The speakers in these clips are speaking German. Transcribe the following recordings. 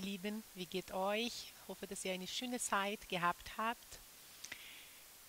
Meine Lieben, wie geht euch? Ich hoffe, dass ihr eine schöne Zeit gehabt habt.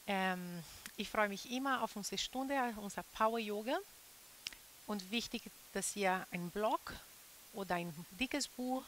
Ähm, ich freue mich immer auf unsere Stunde, unser Power Yoga. Und wichtig, dass ihr einen Blog oder ein dickes Buch,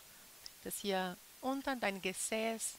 dass ihr unter dein Gesäß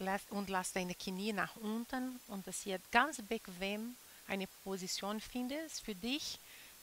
lasst und lasst deine Knie nach unten und dass ihr ganz bequem eine Position findest für dich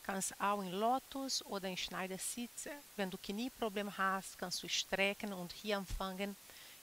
kannst auch in Lotus oder in Schneidersitz, wenn du Knieprobleme hast, kannst du strecken und hier empfangen.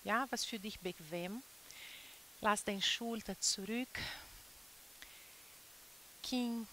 Ja, was für dich bequem. Lass deine Schulter zurück. Kinn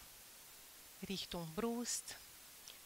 Richtung Brust.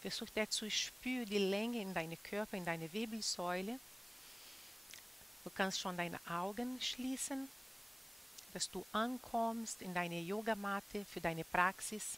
Versuch der zu spüren, die Länge in deinem Körper, in deine Wirbelsäule. Du kannst schon deine Augen schließen, dass du ankommst in deine Yogamatte für deine Praxis.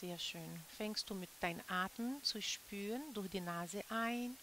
Sehr schön. Fängst du mit deinem Atem zu spüren, durch die Nase ein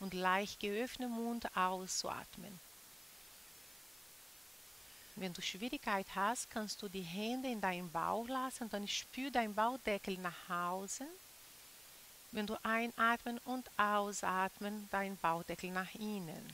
und leicht geöffneter Mund auszuatmen. Wenn du Schwierigkeit hast, kannst du die Hände in deinen Bauch lassen und dann spür deinen Bauchdeckel nach außen. Wenn du einatmen und ausatmen, dein Bauchdeckel nach innen.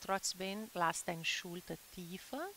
Trotzdem lass deine Schulter tiefer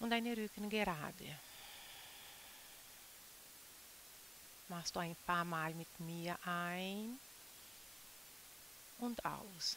und deine Rücken gerade. Machst du ein paar Mal mit mir ein und aus.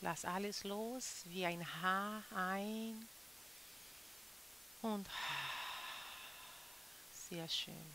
Lass alles los wie ein Haar ein und sehr schön.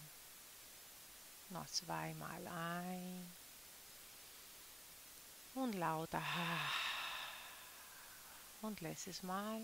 Noch zweimal ein und lauter und letztes Mal.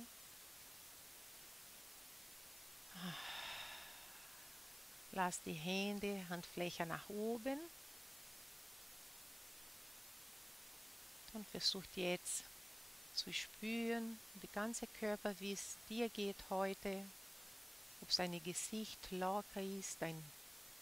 Lass die Hände, Handfläche nach oben. Und versucht jetzt zu spüren, die ganze Körper, wie es dir geht heute. Ob dein Gesicht locker ist, dein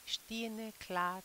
Stirne glatt,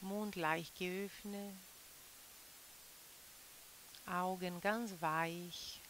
Mund leicht geöffnet, Augen ganz weich.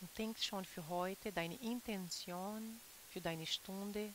Und denk schon für heute deine Intention für deine Stunde.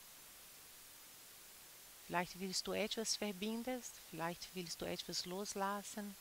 Vielleicht willst du etwas verbinden, vielleicht willst du etwas loslassen.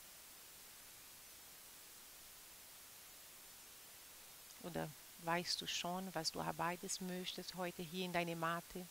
Oder weißt du schon, was du arbeiten möchtest heute hier in deiner Matte?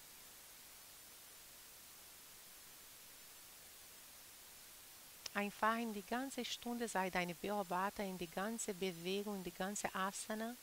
Einfach in die ganze Stunde sei deine Beobachter in die ganze Bewegung, in die ganze Asana.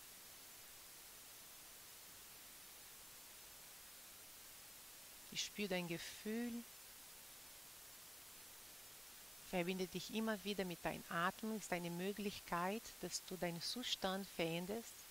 Ich spüre dein Gefühl. Verbinde dich immer wieder mit deinem Atmen. Ist eine Möglichkeit, dass du deinen Zustand veränderst.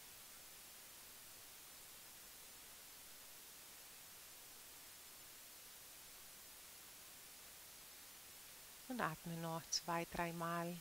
Und atme noch zwei, dreimal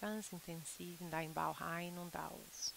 ganz intensiv in deinen Bauch ein und aus.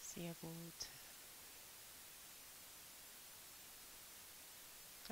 Sehr gut.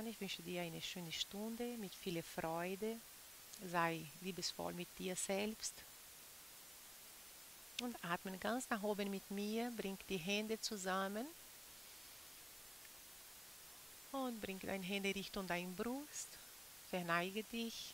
Und ich wünsche dir eine schöne Stunde mit viel Freude. Sei liebesvoll mit dir selbst. Und atme ganz nach oben mit mir. Bring die Hände zusammen. Und bring deine Hände Richtung deine Brust. Verneige dich.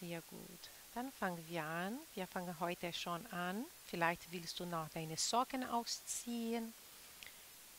Sehr gut. Dann fangen wir an. Wir fangen heute schon an. Vielleicht willst du noch deine Socken ausziehen,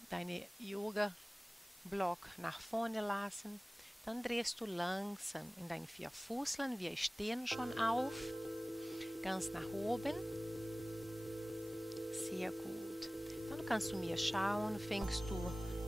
deine Yoga-Block nach vorne lassen. Dann drehst du langsam in deinen vier Fußlern. Wir stehen schon auf. Ganz nach oben. Sehr gut. Dann kannst du mir schauen, fängst du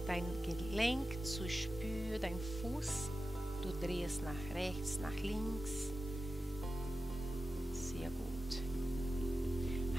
dein Gelenk zu spüren, dein Fuß. Du drehst nach rechts, nach links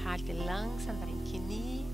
Halte langsam dein Knie.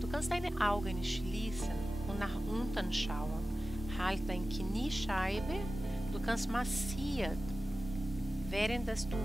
Du kannst deine Augen schließen und nach unten schauen. Halt deine Kniescheibe. Du kannst massiert, während dass du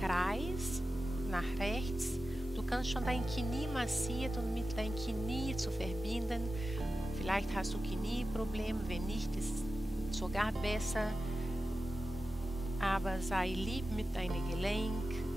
kreist nach rechts, du kannst schon dein Knie massiert und mit deinem Knie zu verbinden. Vielleicht hast du Knieprobleme, wenn nicht, ist es sogar besser. Aber sei lieb mit deinem Gelenk.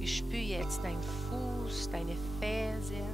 Ich spüre jetzt deinen Fuß, deine Ferse,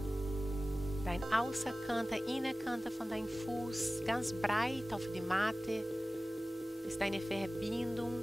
dein Außerkante, Innerkante von deinem Fuß, ganz breit auf die Matte. Ist eine Verbindung.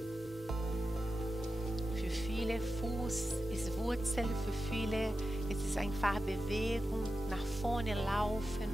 Für viele Fuß ist Wurzel, für viele es ist einfach Bewegung, nach vorne laufen,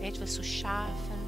etwas zu schaffen.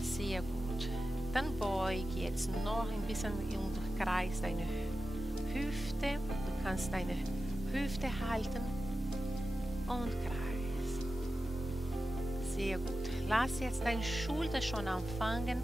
Sehr gut. Dann beug jetzt noch ein bisschen und kreis deine Hüfte. Du kannst deine Hüfte halten und kreis. Sehr gut. Lass jetzt deine Schulter schon anfangen.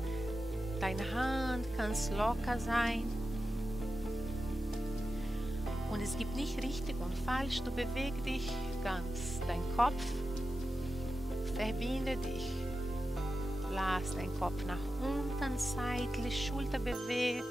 Deine Hand kann locker sein. Und es gibt nicht richtig und falsch. Du bewegst dich ganz. Dein Kopf verbinde dich. Lass deinen Kopf nach unten, seitlich, Schulter bewegt.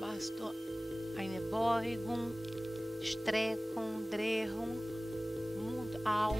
Machst du eine Beugung, Streckung, Drehung, Mund auf,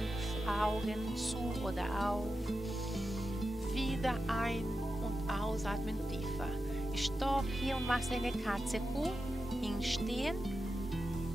Augen zu oder auf. Wieder ein- und ausatmen tiefer. Stopp hier und mach eine Katze Kuh in Stehen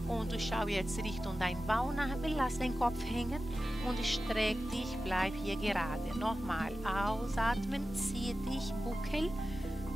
und du schau jetzt Richtung dein Bauchnabel, lass den Kopf hängen und streck dich, bleib hier gerade. Nochmal ausatmen, zieh dich, buckel,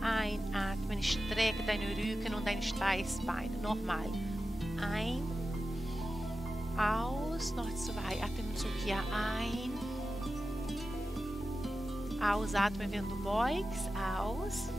einatmen, streck deine Rücken und dein Steißbein. Nochmal ein, aus, noch zwei Atemzug hier ein, ausatmen, wenn du beugst, aus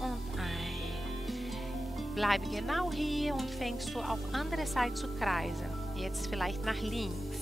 und ein. Bleibe genau hier und fängst du auf andere Seite zu kreisen. Jetzt vielleicht nach links.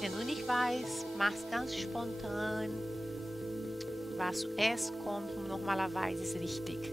Wenn du nicht weißt, mach's ganz spontan. Was zuerst kommt, normalerweise ist richtig.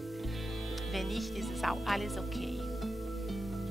Wenn nicht, ist es auch alles okay.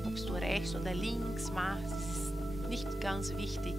Ob du rechts oder links machst, ist nicht ganz wichtig.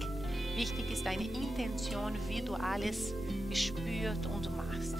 Wichtig ist deine Intention, wie du alles spürt und machst.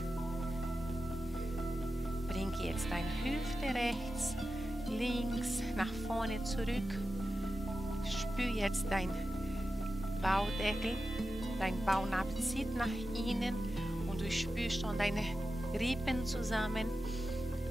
Bring jetzt deine Hüfte rechts, links, nach vorne zurück. Spür jetzt dein Bauchdeckel, dein Bauchnabel zieht nach innen spürst schon deine Rippen zusammen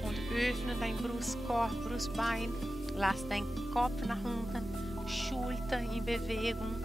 und öffne dein Brustkorb, Brustbein. Lass dein Kopf nach unten, Schulter in Bewegung.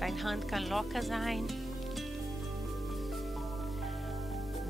Deine Hand kann locker sein.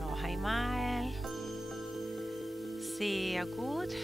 Noch einmal. Sehr gut.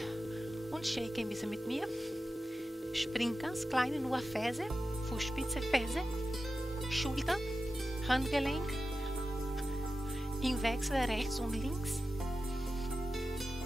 Und shake ein bisschen mit mir. Spring ganz klein, nur Ferse, Fußspitze, Ferse, Schulter, Handgelenk. Im Wechsel rechts und links.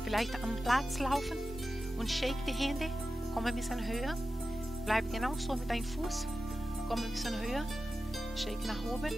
Vielleicht am Platz laufen und shake die Hände. Komm ein bisschen höher. Bleib genau so mit deinem Fuß. Komm ein bisschen höher. Shake nach oben.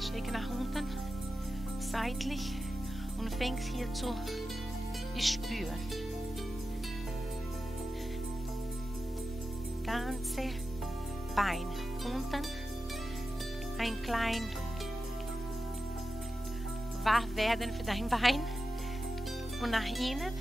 Shake nach unten. Seitlich. Und fängst hier zu spüren. Ganze Bein unten. Ein klein wach werden für dein Bein und nach innen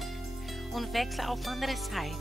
und wechsle auf andere Seite.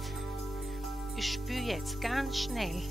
Ich spüre jetzt ganz schnell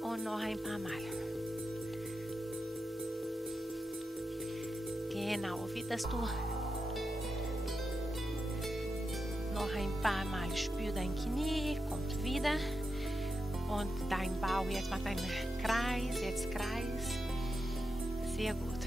und noch ein paar Mal. Genau, wie das du noch ein paar Mal spür dein Knie, kommt wieder und dein Bauch, jetzt macht einen Kreis, jetzt Kreis. Sehr gut.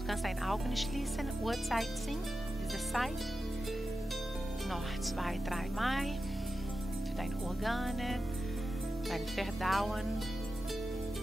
Du kannst deine Augen schließen, Uhrzeit sehen, diese Zeit. Noch zwei, drei Mal für deine Organe, dein Verdauen.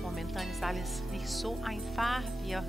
Momentan ist alles nicht so einfach, wie wir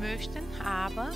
möchten, aber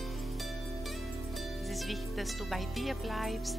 es ist wichtig, dass du bei dir bleibst,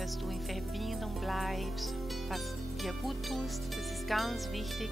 dass du in Verbindung bleibst, was dir gut tust. Das ist ganz wichtig,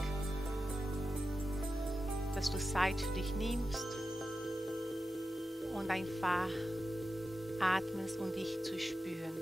dass du Zeit für dich nimmst und einfach atmest, um dich zu spüren.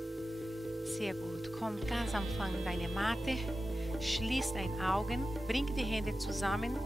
Sehr gut. Komm ganz am Anfang in deine Matte. Schließ deine Augen. Bring die Hände zusammen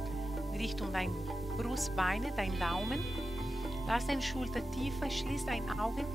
Richtung dein Brustbeine, dein Daumen. Lass deine Schulter tiefer. Schließ deine Augen.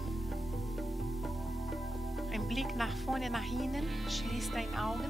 Blick nach vorne, nach hinten. Schließ deine Augen.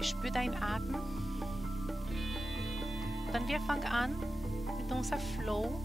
Spür deinen Atem. Dann wir fangen an mit unserem Flow,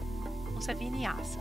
unser Vinyasa.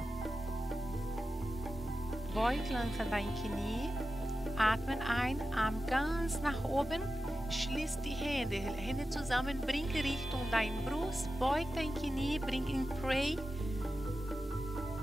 Beug langsam dein Knie, atmen ein, Arm ganz nach oben, schließ die Hände, Hände zusammen, bring Richtung dein Brust, beug dein Knie, bring in Pray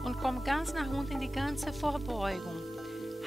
und komm ganz nach unten die ganze Vorbeugung.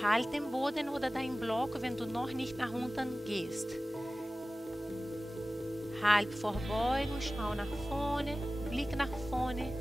Halt den Boden oder deinen Block, wenn du noch nicht nach unten gehst. Halb Vorbeugung, schau nach vorne, Blick nach vorne.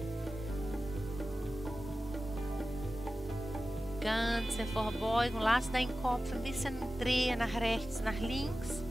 Ganze Vorbeugung, lass deinen Kopf ein bisschen drehen nach rechts, nach links.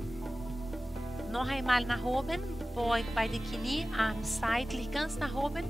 Noch einmal nach oben, beug beide Knie, Arm seitlich ganz nach oben.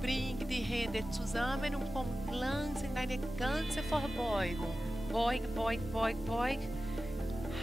Bring die Hände zusammen und komm langsam in deine ganze Vorbeugung. Beug, beug, beug, beug.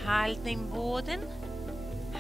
Halt den Boden.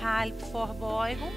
Halbvorbeugung,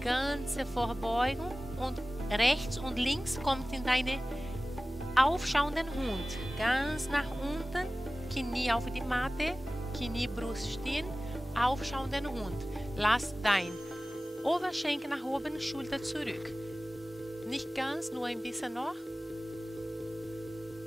ganze Vorbeugung und rechts und links kommt in deine aufschauenden Hund. Ganz nach unten, Knie auf die Matte, Knie, Brust stehen, aufschauenden Hund. Lass dein Oberschenkel nach oben, Schulter zurück. Nicht ganz, nur ein bisschen noch.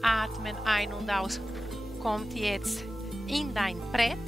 Atmen ein und aus. Kommt jetzt in dein Brett.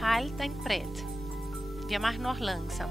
Halt dein Brett. Wir machen noch langsam.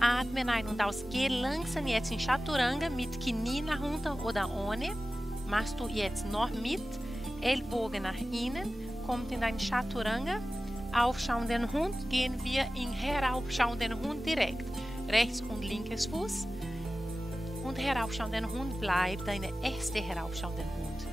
Atmen ein und aus. Geh langsam jetzt in Chaturanga mit Knie nach unten oder ohne. Machst du jetzt noch mit. Ellbogen nach innen. Kommt in dein Chaturanga. Aufschauenden Hund gehen wir in heraufschauenden Hund direkt. Rechts und linkes Fuß. Und heraufschauenden Hund bleibt deine erste heraufschauenden Hund.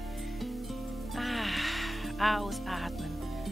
Ah, ausatmen,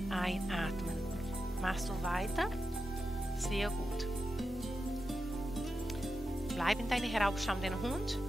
einatmen. Machst du weiter? Sehr gut. Bleib in deinem heraufschauenden Hund.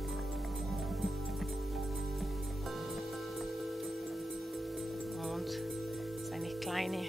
Und es ist eine kleine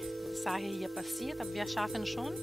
Sache hier passiert, aber wir schaffen schon.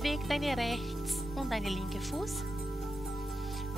Beweg deine rechts und deine linke Fuß.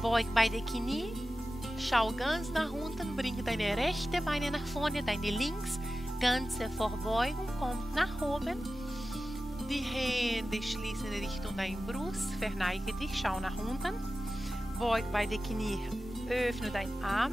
Beug beide Knie Schau ganz nach unten, bring deine rechte Beine nach vorne, deine links, ganze Vorbeugung kommt nach oben. Die Hände schließen Richtung dein Brust, verneige dich, schau nach unten. Beug beide Knie, öffne deinen Arm,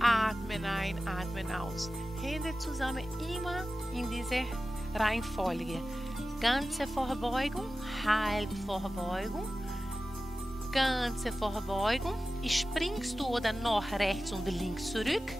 atmen ein, atmen aus. Hände zusammen, immer in diese Reihenfolge. Ganze Vorbeugung, Halbvorbeugung ganze Vorbeugung. Springst du oder noch rechts und links zurück.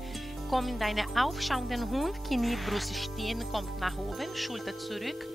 Komm in deine aufschauenden Hund, Knie, Brust stehen, kommt nach oben, Schulter zurück,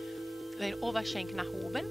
der Oberschenkel nach oben.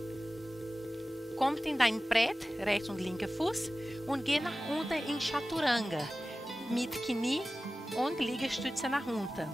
Kommt in dein Brett, rechts und linker Fuß und geh nach unten in Chaturanga mit Knie und Liegestütze nach unten.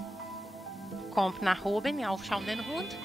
Kommt nach oben, aufschauenden Hund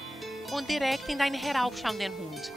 und direkt in deinen heraufschauenden Hund.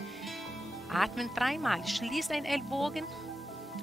Atmen dreimal. Schließ deinen Ellbogen.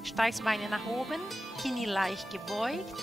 Steigst Beine nach oben. Knie leicht gebeugt.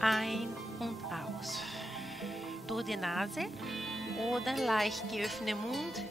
Ein und aus. Durch die Nase oder leicht geöffneter Mund,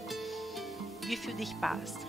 wie für dich passt.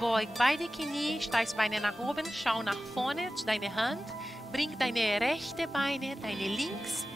Beug beide Knie, steigst Beine nach oben, schau nach vorne zu deiner Hand, bring deine rechte Beine, deine links,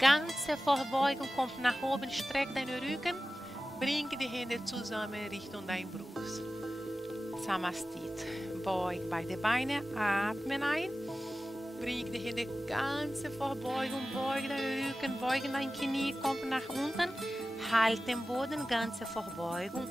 ganze Vorbeugung kommt nach oben, streck deinen Rücken, bring die Hände zusammen Richtung dein Brust. Samastit. Beug beide Beine, atmen ein, bring die Hände ganze Vorbeugung, beug deinen Rücken, beug dein Knie, kommt nach unten, halt den Boden, ganze Vorbeugung.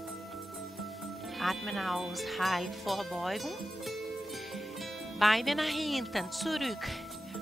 Atmen aus, halt Vorbeugung. Beine nach hinten, zurück,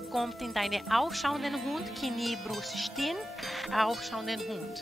kommt in deine aufschauenden Hund, Knie, Brust stehen, aufschauenden Hund.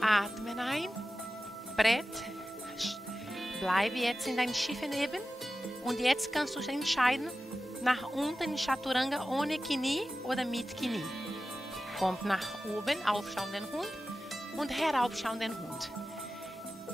Atmen ein, Brett, bleibe jetzt in deinem schiefen Eben und jetzt kannst du entscheiden, nach unten in Chaturanga ohne Knie oder mit Knie. Kommt nach oben, aufschauenden Hund und heraufschauenden Hund.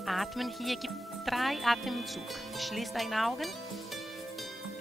Atmen hier, gib drei Atemzug. Schließ deine Augen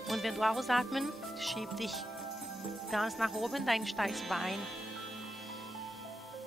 und wenn du ausatmen, schieb dich ganz nach oben, dein Steißbein.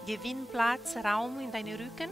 Gewinn Platz, Raum in deinen Rücken.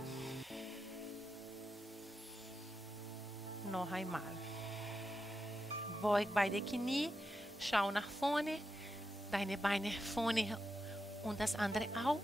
Noch einmal. Beug beide Knie, schau nach vorne, deine Beine vorne und das andere auch.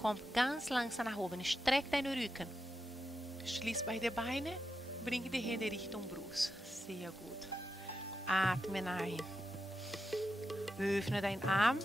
Komm ganz langsam nach oben, streck deinen Rücken. Schließ beide Beine, bring die Hände Richtung Brust. Sehr gut. Atmen ein. Öffne deinen Arm.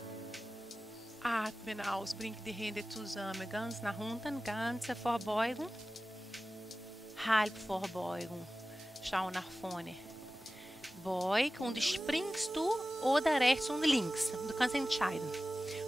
Atmen aus. Bring die Hände zusammen. Ganz nach unten. Ganze Vorbeugung. Halbvorbeugung. Schau nach vorne. Beug und springst du oder rechts und links. Du kannst entscheiden.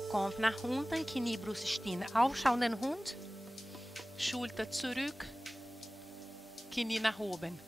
Kommt nach unten, Knie, Brust stehen. Aufschauenden Hund. Schulter zurück. Knie nach oben.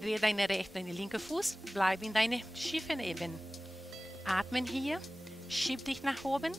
Dreh deine rechte, deine linke Fuß. Bleib in deine schiefen Eben. Atmen hier. Schieb dich nach oben.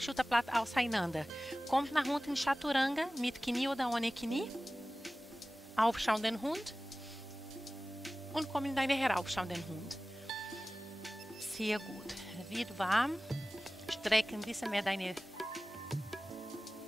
Schulterblatt auseinander. Kommt nach unten Chaturanga mit Knie oder ohne Knie. Aufschauenden Hund. Und komm in deine heraufschauenden Hund. Sehr gut. Wird warm. Streck ein bisschen mehr deine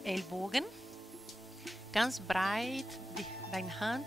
Ellbogen. Ganz breit deine Hand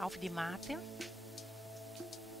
auf die Matte.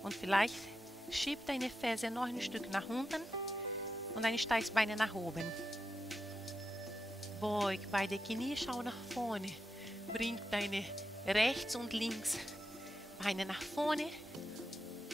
Und vielleicht schieb deine Ferse noch ein Stück nach unten und deine Steißbeine nach oben. Beug beide Knie, schau nach vorne. Bring deine rechts und links Beine nach vorne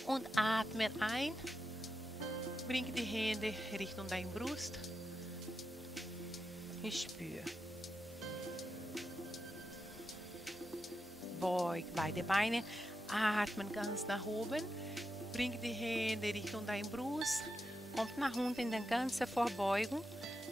und atme ein. Bring die Hände Richtung deine Brust. Ich spüre. Beug beide Beine. Atmen ganz nach oben. Bring die Hände Richtung deine Brust. Kommt nach unten in ganze Vorbeugung.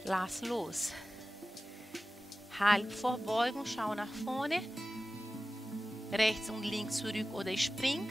Lass los. Halb Vorbeugung, schau nach vorne. Rechts und links zurück oder spring.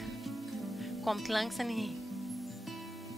Kommt langsam hin.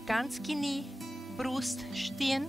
Ganz Knie, Brust, Stirn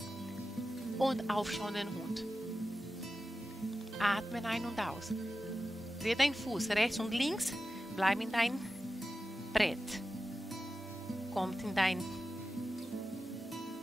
und aufschauenden Hund. Atmen ein und aus. Dreh deinen Fuß rechts und links. Bleib in dein Brett. Kommt in dein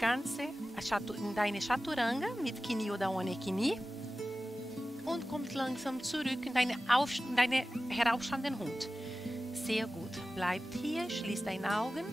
ganze, in deine Chaturanga mit Knie oder ohne Knie und kommt langsam zurück in deine, Auf, in deine heraufschauenden Hund. Sehr gut. Bleibt hier, schließt deine Augen.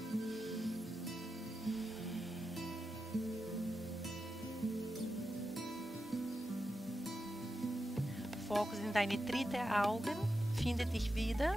Fokus in deine dritte Augen. Finde dich wieder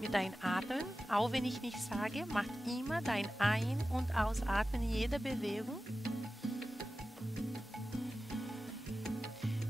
mit deinem Atmen. Auch wenn ich nicht sage, mach immer dein Ein- und Ausatmen in jeder Bewegung.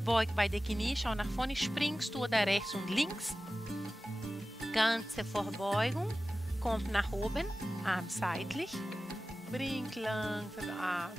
Beug bei der Knie, schau nach vorne, springst du oder rechts und links. Ganze Vorbeugung, kommt nach oben, Arm seitlich. Bring langsam Arm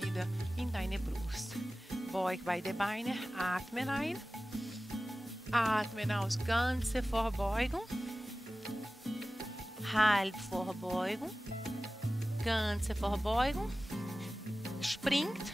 wieder in deine Brust. Beug beide Beine, atmen ein. Atmen aus, ganze Vorbeugung. Halbvorbeugung. Ganze Vorbeugung. Springt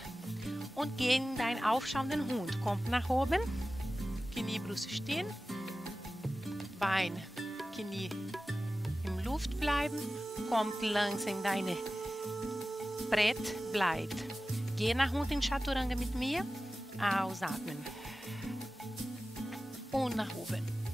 und geht in deinen aufschauenden Hund. Kommt nach oben. Knie, stehen. Bein, Knie im Luft bleiben. Kommt langsam in deine Brett, bleibt. Geh nach unten in Chaturanga mit mir. Ausatmen. Und nach oben.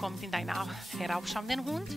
Kommt in deinen heraufschauenden Hund.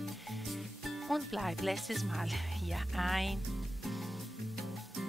Und bleib letztes Mal hier ein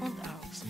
und aus.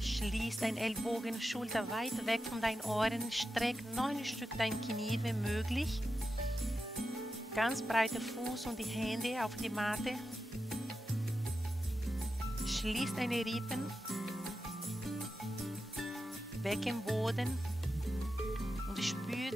Schließ dein Ellbogen, Schulter weit weg von deinen Ohren. Streck ein Stück dein Knie, wenn möglich. Ganz breite Fuß und die Hände auf die Matte. Schließ deine Rippen. Beckenboden.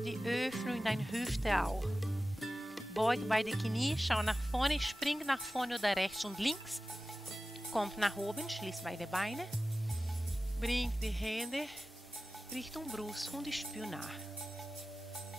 Die Öffnung in deine Hüfte auch. Beug beide Knie, schau nach vorne, spring nach vorne oder rechts und links. Kommt nach oben, schließ beide Beine. Bring die Hände Richtung Brust und spür nach.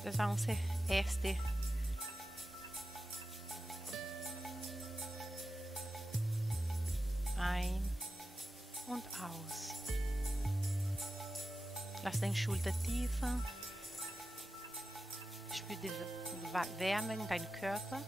Das war unsere erste Ein und aus. Lass deine Schulter tiefer. Die Wärme in deinem Körper.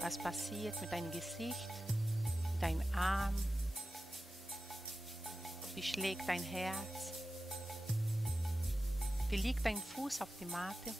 Was passiert mit deinem Gesicht, deinem Arm? Wie schlägt dein Herz? Wie liegt dein Fuß auf die Matte?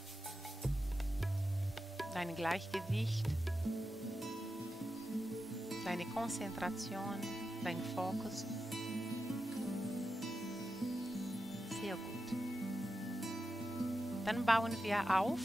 Dein Gleichgewicht, deine Konzentration, dein Fokus. Dann bauen wir auf.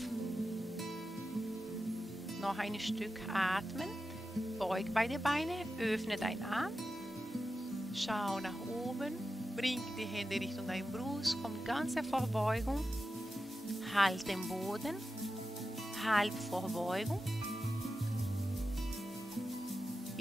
Noch ein Stück atmen. Beug beide Beine, öffne deinen Arm. Schau nach oben, bring die Hände Richtung deine Brust, komm ganz in Vorbeugung. Halt den Boden, halb Vorbeugung.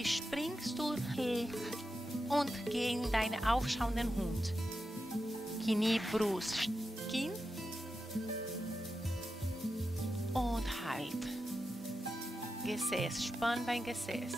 Springst du und geh in deinen aufschauenden Hund. Knie, Brust, und halt. Gesäß, spann dein Gesäß.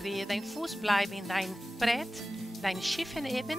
Drehe dein Fuß, bleib in dein Brett, dein Schiffen eben.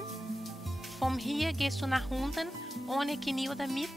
Von hier gehst du nach unten, ohne Knie oder mit,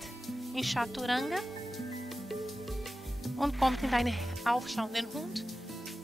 in Chaturanga. Und kommt in deinen aufschauenden Hund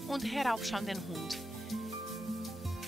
und heraufschauenden Hund.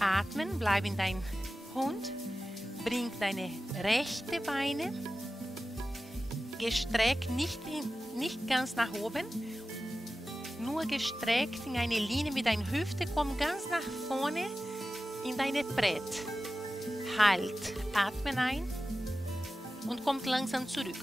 Atmen, bleib in dein Hund, bring deine rechte Beine gestreckt, nicht, in, nicht ganz nach oben, nur gestreckt in eine Linie mit deiner Hüfte, komm ganz nach vorne in deine Brett. Halt, atmen ein und kommt langsam zurück.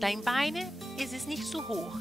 Dein Beine ist es nicht zu hoch.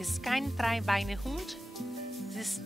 Es ist kein Dreibeine-Hund. Es ist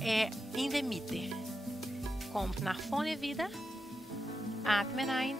äh, in der Mitte. Kommt nach vorne wieder. Atmen ein.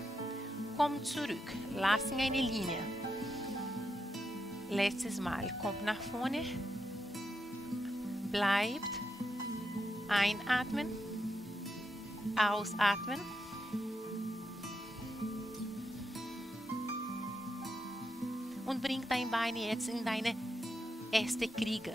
Kommt zurück. Lassen eine Linie. Letztes Mal. Kommt nach vorne. Bleibt. Einatmen. Ausatmen. Und bringt dein Bein jetzt in deine erste Kriege.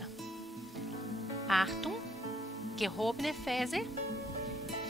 Achtung, gehobene Ferse.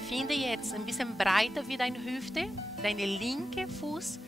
Finde jetzt ein bisschen breiter wie deine Hüfte, deine linke Fuß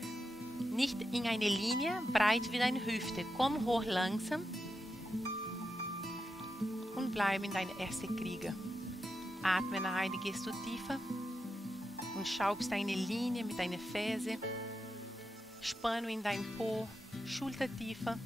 nicht in eine Linie, breit wie deine Hüfte. Komm hoch langsam und bleib in deiner ersten Kriege. Atme nach ein, gehst du tiefer und schaubst deine Linie mit deiner Ferse. Spann in dein Po, Schulter tiefer.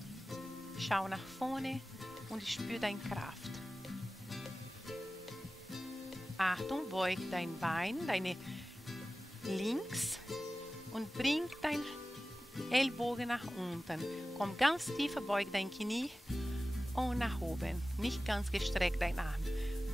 Schau nach vorne und spür deine Kraft. Achtung, beug dein Bein, deine links und bring dein Ellbogen nach unten. Komm ganz tief, beug dein Knie und nach oben. Nicht ganz gestreckt dein Arm.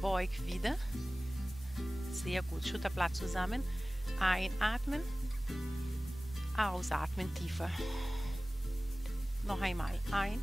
Beug wieder. Sehr gut. Schulterblatt zusammen. Einatmen. Ausatmen tiefer. Noch einmal. Ein.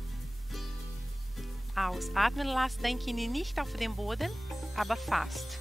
Ausatmen. Lass dein Knie nicht auf dem Boden, aber fast.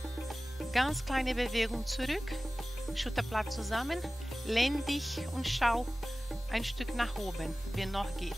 Ganz kleine Bewegung zurück, Schulterblatt zusammen, lehn dich und schau ein Stück nach oben, wie noch geht.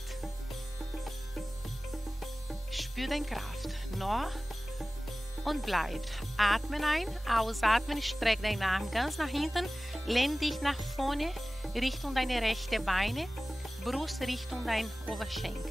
Spür deine Kraft. Noch und bleibt. Atmen ein, ausatmen, streck deinen Arm ganz nach hinten, lehn dich nach vorne, Richtung deine rechte Beine, Brust Richtung dein Oberschenk.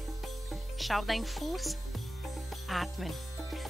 Schau deinen Fuß, atmen.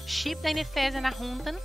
Schieb deine Ferse nach unten,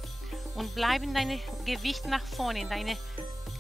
und bleib in deinem Gewicht nach vorne, in deine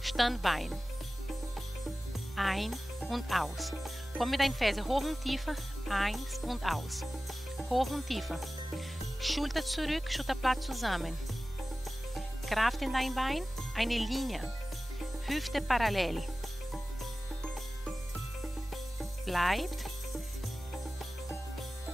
Standbein. Ein und aus. Komm mit deinen Fersen hoch und tiefer. Eins und aus. Hoch und tiefer. Schulter zurück, Schulterblatt zusammen. Kraft in dein Bein, eine Linie. Hüfte parallel. Bleibt.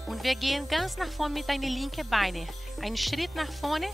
Und wir gehen ganz nach vorne mit deinen linken Beine. Ein Schritt nach vorne,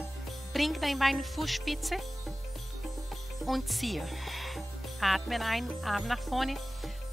Bring dein Bein Fußspitze und ziehe. Atmen ein, Arm nach vorne,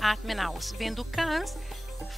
atmen aus. Wenn du kannst,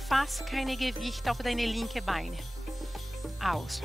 fass keine Gewicht auf deine linke Beine. Aus.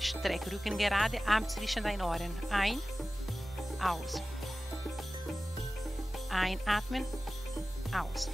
Streck Rücken gerade, Arm zwischen deinen Ohren. Ein, aus. Einatmen, aus.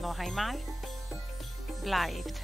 Noch einmal. Bleibt.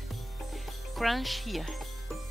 Crunch hier.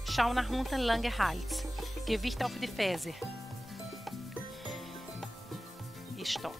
Schau nach unten, lange Hals. Gewicht auf die Ferse. Stopp.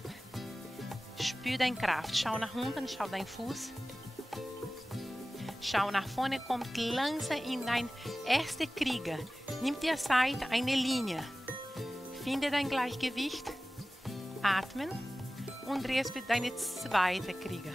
Spür deine Kraft. Schau nach unten, schau deinen Fuß. Schau nach vorne, kommt langsam in dein erste Krieger. Nimm dir Zeit, eine Linie. Finde dein Gleichgewicht. Atmen und drehst für deine zweite Krieger.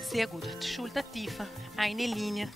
Sehr gut. Schulter tiefer. Eine Linie.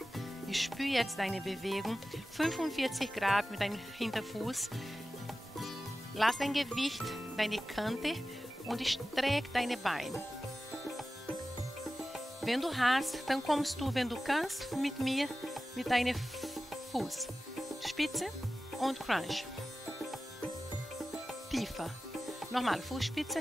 Ich spüre jetzt deine Bewegung. 45 Grad mit deinem Hinterfuß. Lass dein Gewicht, deine Kante und streck deine Beine. Wenn du hast, dann kommst du, wenn du kannst, mit mir mit deinem Fuß. Spitze und Crunch. Tiefer. Nochmal Fußspitze.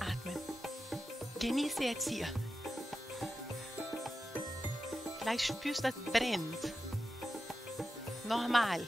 Atmen. Genieße jetzt hier. Vielleicht spürst du, das brennt. Nochmal.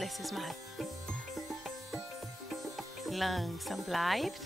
Und lass es mal. Langsam bleibt.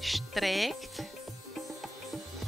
Streckt.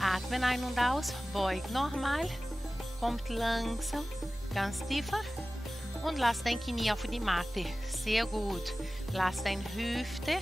Atmen ein und aus. Beugt nochmal. Kommt langsam. Ganz tiefer. Und lass dein Knie auf die Matte. Sehr gut. Lass deine Hüfte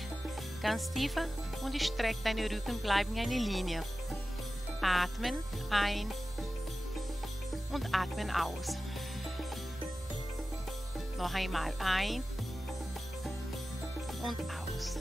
ganz tiefer und streck deine Rücken, bleiben in einer Linie. Atmen ein und atmen aus. Noch einmal ein und aus.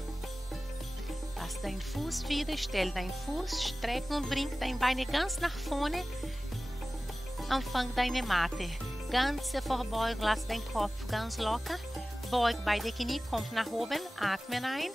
Lass deinen Fuß wieder, stell deinen Fuß, strecken und bring deine Beine ganz nach vorne. Anfang deine Matte. Ganze Vorbeugung, lass deinen Kopf ganz locker. Beug beide Knie, kommt nach oben, atmen ein.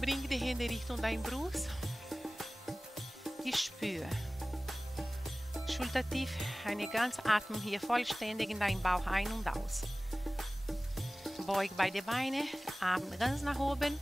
Bring die Hände Richtung dein Brust. Ich spüre. Schulter tief, eine ganze Atmung hier vollständig in deinen Bauch ein und aus. Beug beide Beine, Arme ganz nach oben.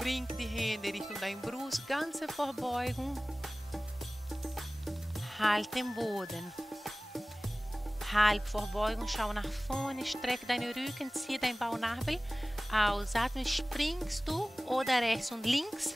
Bring die Hände Richtung dein Brust, ganze Vorbeugung. Halt den Boden. Halbvorbeugung, schau nach vorne, streck deinen Rücken, zieh deinen Bauchnabel. Ausatmen, springst du oder rechts und links.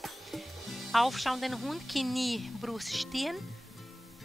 Aufschauenden Hund, Knie, Brust, Stirn.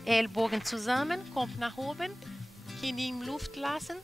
Ellbogen zusammen, kommt nach oben. Knie in Luft lassen.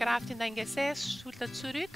Kraft in dein Gesäß, Schulter zurück.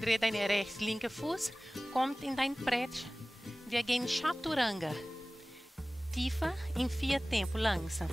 Dreh deinen rechts, linke Fuß. Kommt in dein Brett. Wir gehen Chaturanga. Tiefer in vier Tempo, langsam.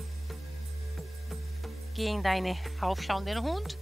Geh in deinen aufschauenden Hund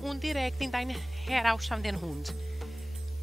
und direkt in deinen herausschauenden Hund.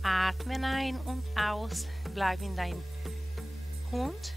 Atmen ein und aus, bleib in deinem Hund.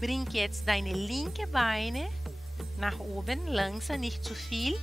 Bring jetzt deine linke Beine nach oben, langsam, nicht zu viel.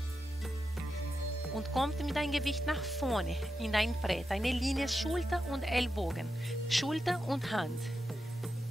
Und kommt mit deinem Gewicht nach vorne in dein Brett. Eine Linie Schulter und Ellbogen. Schulter und Hand.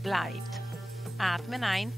Bleibt. Atmen ein.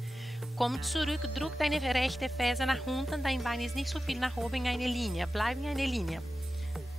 Komm zurück, drück deine rechte Ferse nach unten. Dein Bein ist nicht so viel nach oben in eine Linie. Bleib in einer Linie.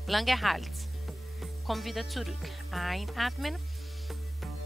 Lange Hals. Komm wieder zurück. Einatmen.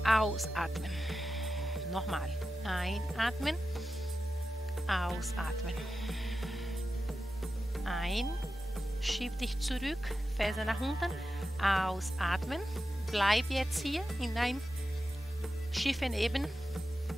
Ausatmen. Nochmal. Einatmen. Ausatmen. Ein. Schieb dich zurück. Ferse nach unten. Ausatmen. Bleib jetzt hier in deinem schiefen Eben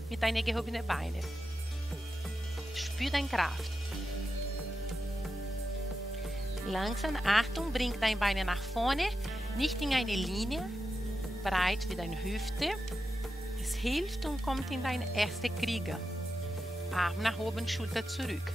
mit deinen gehobenen Beinen. Spür deine Kraft. Langsam, Achtung, bring deine Beine nach vorne, nicht in eine Linie, breit wie deine Hüfte. Es hilft und kommt in deinen ersten Krieger. Arm nach oben, Schulter zurück.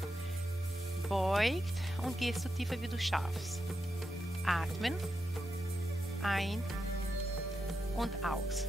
Beugt und gehst so tiefer wie du schaffst. Atmen. Ein und aus.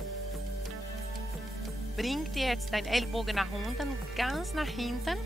Bring dir jetzt deinen Ellbogen nach unten, ganz nach hinten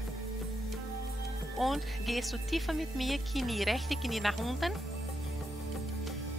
und gehst du tiefer mit mir, Knie, rechte Knie nach unten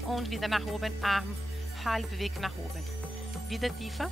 und wieder nach oben, Arm halbweg nach oben. Wieder tiefer.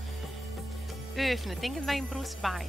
Öffne, denke dein Brustbein.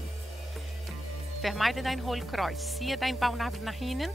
Vermeide dein Hohlkreuz. Ziehe dein Bauchnabel nach hinten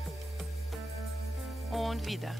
und wieder.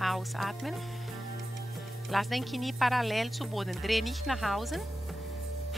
Ausatmen. Lass dein Knie parallel zu Boden. Dreh nicht nach außen.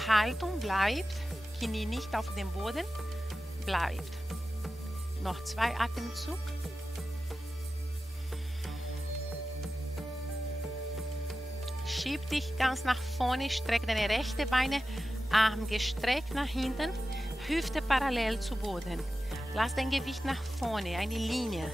Haltung bleibt. Knie nicht auf dem Boden. Bleibt. Noch zwei Atemzug. Schieb dich ganz nach vorne, streck deine rechte Beine, Arm gestreckt nach hinten, Hüfte parallel zu Boden. Lass dein Gewicht nach vorne, eine Linie.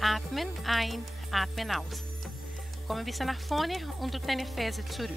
Atmen ein, atmen aus. Komm ein bisschen nach vorne und drück deine Ferse zurück.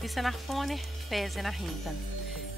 Bisschen nach vorne, Ferse nach hinten.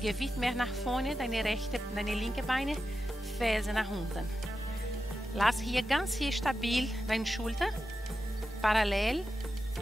Gewicht mehr nach vorne, deine rechte, deine linke Beine, Ferse nach unten. Lass hier ganz hier stabil deine Schulter parallel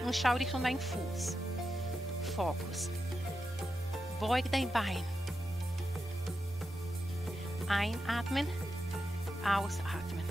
und schau dich um deinen Fuß. Fokus. Beug dein Bein. Einatmen, ausatmen.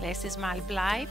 Letztes Mal bleib.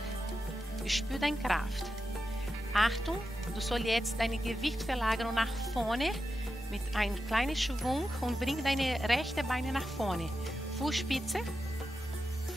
Spür deine Kraft. Achtung, du sollst jetzt deine Gewichtverlagerung nach vorne mit einem kleinen Schwung und bring deine rechte Beine nach vorne. Fußspitze,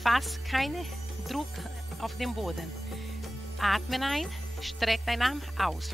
fast keinen Druck auf dem Boden. Atmen ein, streck deinen Arm aus.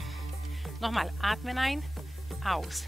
Nochmal, atmen ein, aus.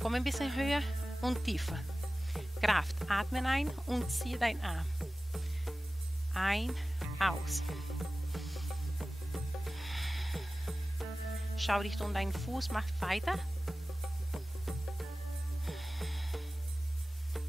Komm ein bisschen höher und tiefer. Kraft, atmen ein und zieh deinen Arm. Ein, aus. Schau Richtung deinen Fuß, mach weiter.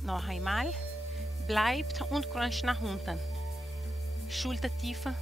Noch einmal. Bleibt und crunch nach unten. Schultertiefe,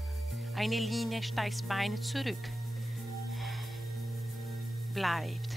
eine Linie, steigst Beine zurück. Bleibt.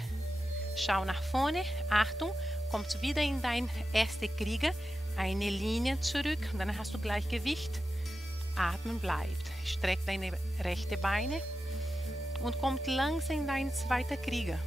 Schau nach vorne, Achtung, kommst wieder in dein erste Krieger, eine Linie zurück und dann hast du Gleichgewicht. Atmen bleibt. Streck deine rechte Beine und kommt langsam in dein zweiter Krieger.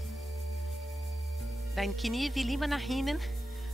Dein Knie will immer nach hinten,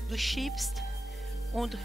du schiebst und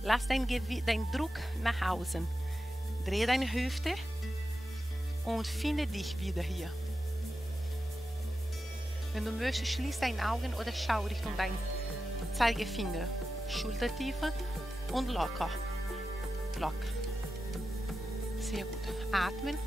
lass dein, dein Druck nach außen. Dreh deine Hüfte und finde dich wieder hier. Wenn du möchtest, schließ deine Augen oder schau Richtung dein Zeigefinger. Schultertiefe und locker. Locker. Sehr gut. Atmen.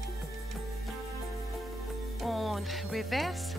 Und reverse.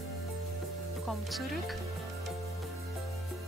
Komm zurück.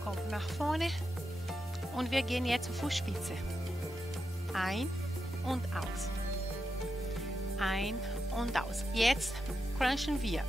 Komm nach vorne. Und wir gehen jetzt zur Fußspitze. Ein und aus. Ein und aus. Jetzt crunchen wir.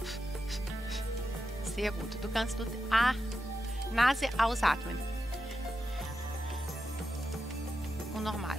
Sehr gut. Du kannst durch A, Nase ausatmen. Und nochmal.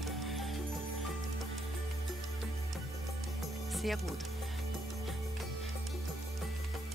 Sehr gut.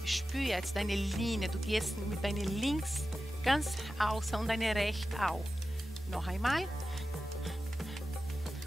Spür jetzt deine Linie. Du gehst mit deiner links ganz außer und deine rechts auch. Noch einmal.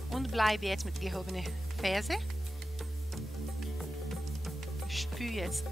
Und bleibe jetzt mit gehobene Ferse. Spür jetzt.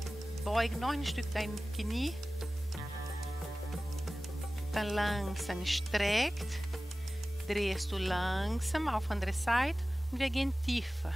Beug noch ein Stück dein Knie. Dann langsam streckt. Drehst du langsam auf andere Seite und wir gehen tiefer.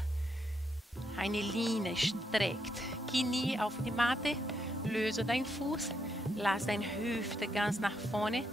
Eine Linie streckt. Knie auf die Matte. Löse deinen Fuß. Lass deine Hüfte ganz nach vorne.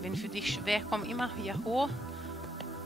Wenn für dich schwer, komm immer hier hoch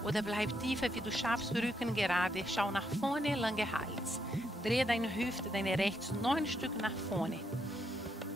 oder bleib tiefer, wie du schaffst, Rücken gerade. Schau nach vorne, lange Hals. Dreh deine Hüfte, deine rechts ein Stück nach vorne.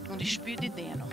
Und spür die Dehnung.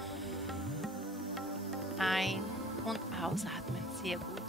Ein- und ausatmen. Sehr gut.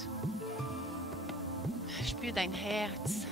Spür dein Herz.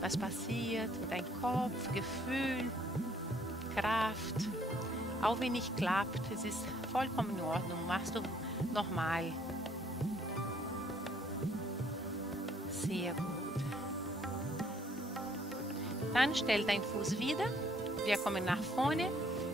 Was passiert deinem Kopf, Gefühl, Kraft. Auch wenn nicht klappt, es ist vollkommen in Ordnung. Machst du nochmal. Sehr gut. Dann stell deinen Fuß wieder. Wir kommen nach vorne.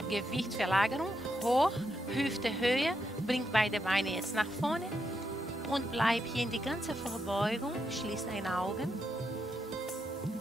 Gewichtsverlagerung. Hoch. Hüfte Höhe. Bring beide Beine jetzt nach vorne. Und bleib hier in die ganze Verbeugung. Schließ deine Augen.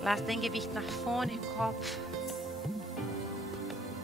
Lass dein Gewicht nach vorne, Kopf.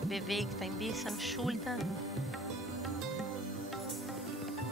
Bewegt ein bisschen Schultern.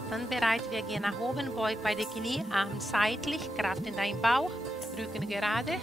Dann bereit, wir gehen nach oben, beug beide Knie, Arm seitlich, Kraft in deinen Bauch, Rücken gerade.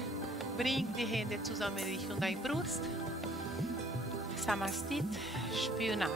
Bring die Hände zusammen Richtung deine Brust. Samastit, spür nach.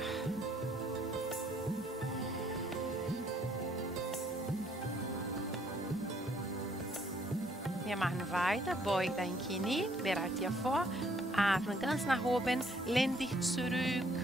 Weiter, beug dein Knie, bereit dir vor, atmen ganz nach oben, lehn dich zurück,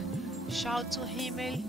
schau zum Himmel,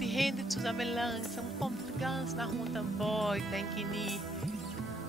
die Hände zusammen langsam, kommt ganz nach unten, beug dein Knie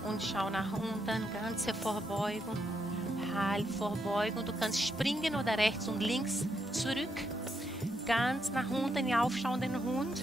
und schau nach unten, ganze Vorbeugung, halb Vorbeugung, du kannst springen oder rechts und links zurück, ganz nach unten, aufschauenden Hund,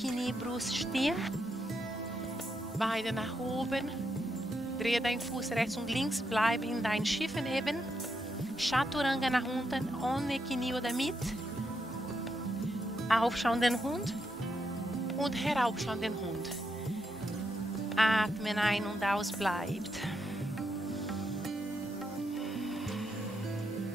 Knie, Brust, Stirn, Beide nach oben. Drehe deinen Fuß rechts und links. Bleib in deinem schiefen eben. Chaturanga nach unten, ohne Knie oder mit. Aufschauenden Hund und heraufschauenden Hund. Atmen ein und aus bleibt.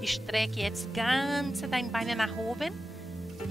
Ich strecke jetzt ganz deine Beine nach oben.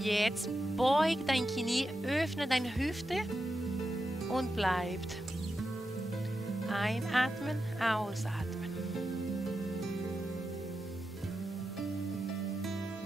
Jetzt beug dein Knie, öffne deine Hüfte und bleibt. Einatmen, ausatmen.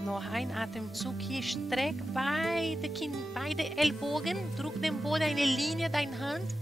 Noch ein Atemzug hier. Streck beide, Kinn, beide Ellbogen. Druck den Boden eine Linie, deine Hand.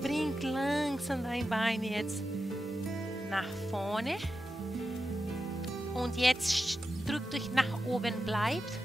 Bring langsam dein Bein jetzt nach vorne. Und jetzt drück dich nach oben, bleibt.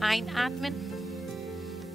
Einatmen,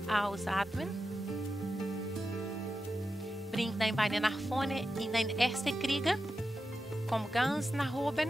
ausatmen. Bring deine Beine nach vorne in dein erste Krieger. Komm ganz nach oben.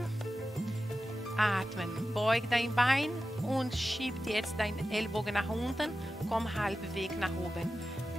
Atmen. Beug dein Bein und schieb jetzt deinen Ellbogen nach unten. Komm halbweg nach oben.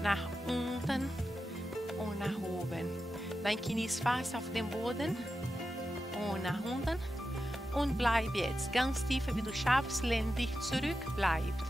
Nach unten und nach oben. Dein Knie ist fast auf dem Boden. Und nach unten und bleib jetzt ganz tief, wie du schaffst, lehn dich zurück, bleibt.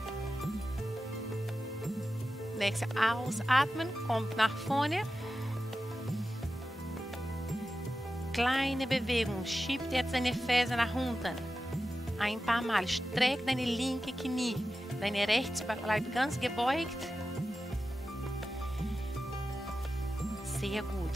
Nächste Ausatmen, kommt nach vorne. Kleine Bewegung, schiebt jetzt deine Ferse nach unten. Ein paar Mal, streck deine linke Knie, deine rechts bleibt ganz gebeugt. Sehr gut.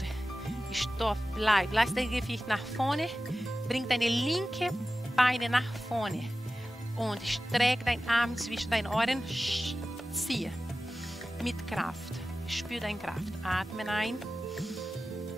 Stoff, bleib, lass dein Gewicht nach vorne. Bring deine linke Beine nach vorne und streck deinen Arm zwischen deinen Ohren. Ziehe mit Kraft. Spür deine Kraft. Atmen ein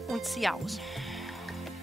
und zieh aus.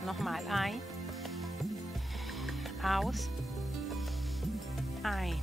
Nochmal ein, aus, ein,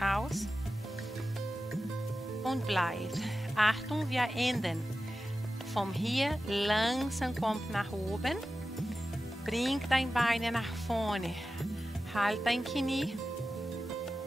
aus und bleibt. Achtung, wir enden. Vom hier langsam kommt nach oben. Bring dein Beine nach vorne. Halt dein Knie.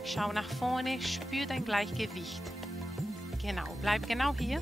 Schau nach vorne. Spür dein Gleichgewicht. Genau. Bleib genau hier.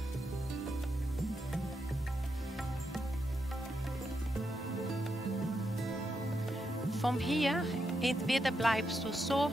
Vom hier, entweder bleibst du so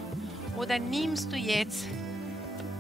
oder nimmst du jetzt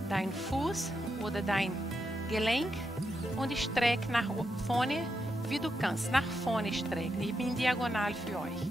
deinen Fuß oder dein Gelenk und streck nach vorne wie du kannst. Nach vorne strecken. Ich bin diagonal für euch.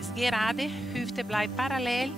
Ist gerade, Hüfte bleibt parallel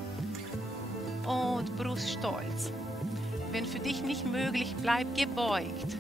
und Brust stolz. Wenn für dich nicht möglich, bleib gebeugt.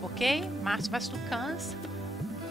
Okay? Mach was du kannst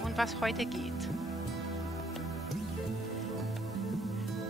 und was heute geht.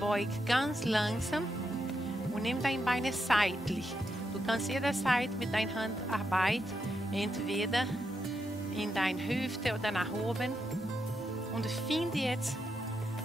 Beug ganz langsam und nimm deine Beine seitlich. Du kannst jederzeit mit deiner Hand arbeiten entweder in deine Hüfte oder nach oben und finde jetzt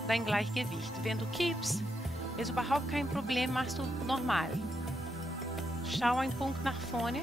dein Gleichgewicht. Wenn du kippst, ist überhaupt kein Problem, machst du nochmal. Schau einen Punkt nach vorne.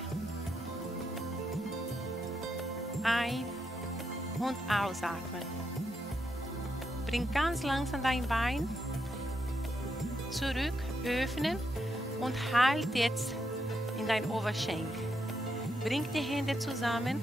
Ein und ausatmen. Bring ganz langsam dein Bein zurück, öffnen und halt jetzt in dein Oberschenkel. Bring die Hände zusammen.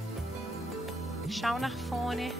Schau nach vorne.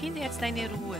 Finde jetzt deine Ruhe.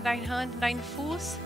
Löse deine Hand, deinen Fuß.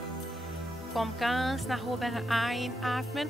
Komm ganz nach oben einatmen.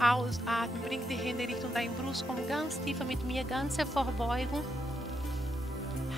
Ausatmen. Bring die Hände Richtung deine Brust. Komm ganz tiefer mit mir. Ganze Vorbeugung.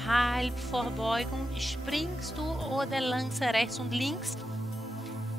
Halbvorbeugung. Springst du oder langsam rechts und links.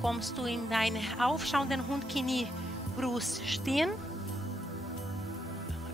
Kommst du in deine aufschauenden Hundknie. Brust stehen.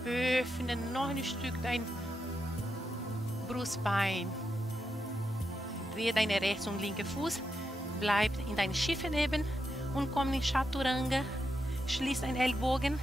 Öffne noch ein Stück dein Brustbein. Drehe deine rechts und linke Fuß bleib in deinen Schiffen eben und komm in Chaturanga. Schließ einen Ellbogen,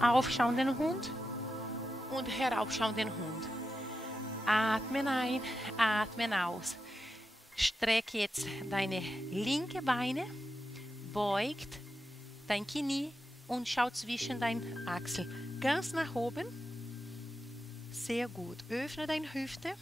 aufschauenden Hund und heraufschauenden Hund. Atmen ein, atmen aus. Streck jetzt deine linke Beine, beugt dein Knie und schau zwischen deinen Achsel ganz nach oben. Sehr gut. Öffne deine Hüfte.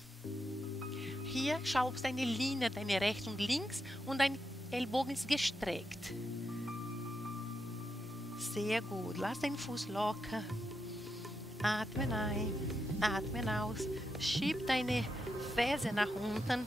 Hier schau auf deine Linie, deine rechts und links und dein Ellbogen ist gestreckt. Sehr gut. Lass den Fuß locker. Atmen ein, atmen aus. Schieb deine Ferse nach unten.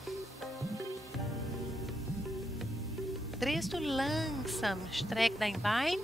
Drehst du langsam, streck dein Bein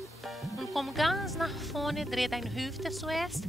und komm ganz nach vorne. Dreh deine Hüfte zuerst.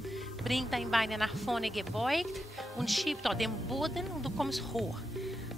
Bring dein Bein nach vorne gebeugt und schieb dort den Boden und du kommst hoch.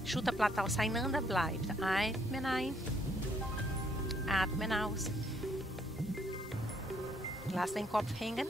Schulterblatt auseinander bleibt. Atmen ein. Atmen aus. Lass den Kopf hängen.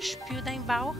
Spür deinen Bauch.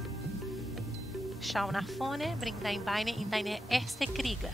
Schau nach vorne. Bring deine Beine in deine erste Kriege.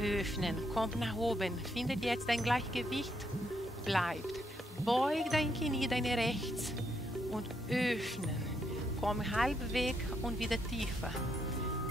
Öffnen. Komm nach oben. Findet jetzt dein Gleichgewicht. Bleibt. Beug dein Knie, deine rechts. Und öffnen. Komm halbweg und wieder tiefer.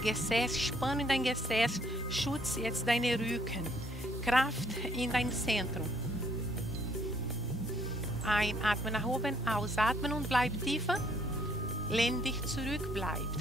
Gesäß, spannen dein Gesäß, schutz jetzt deine Rücken. Kraft in dein Zentrum. Einatmen nach oben, ausatmen und bleib tiefer. Lehn dich zurück, bleibt.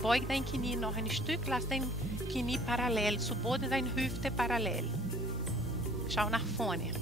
Beug dein Knie noch ein Stück, lass dein Knie parallel zu Boden, deine Hüfte parallel. Schau nach vorne.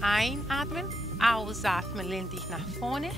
Einatmen, ausatmen, lehn dich nach vorne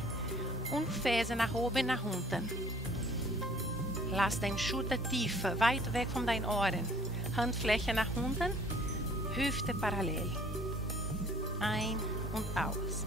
und Ferse nach oben, nach unten. Lass dein Schulter tief, weit weg von deinen Ohren. Handfläche nach unten, Hüfte parallel. Ein und aus.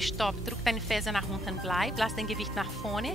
Stopp, drück deine Ferse nach unten, bleib, lass dein Gewicht nach vorne.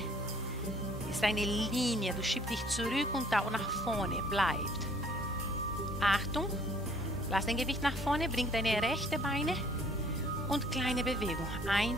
Ist eine Linie, du schiebst dich zurück und auch nach vorne, bleibt. Achtung, lass dein Gewicht nach vorne, bring deine rechte Beine und kleine Bewegung. Ein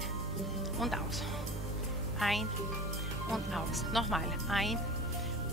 und aus. Ein und aus. Nochmal. Ein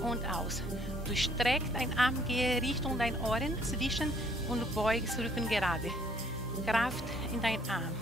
und aus. Du streckst dein Arm, gehe Richtung dein Ohren zwischen und beugst Rücken gerade. Kraft in dein Arm.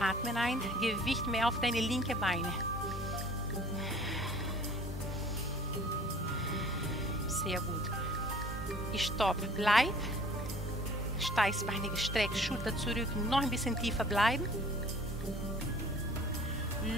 Atmen ein, Gewicht mehr auf deine linke Beine. Sehr gut. Ich stopp, bleib Steißbeine gestreckt, Schulter zurück, noch ein bisschen tiefer bleiben.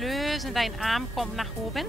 Lösen deinen Arm, komm nach oben.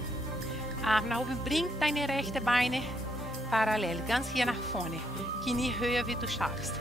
Arm nach oben, bring deine rechte Beine parallel, ganz hier nach vorne. Knie höher, wie du schaffst.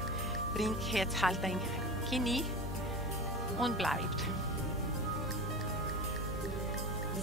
Bring jetzt halt dein Knie und bleibt.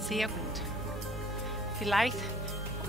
Sehr gut. Vielleicht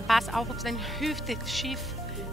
pass auf, ob deine Hüfte schief,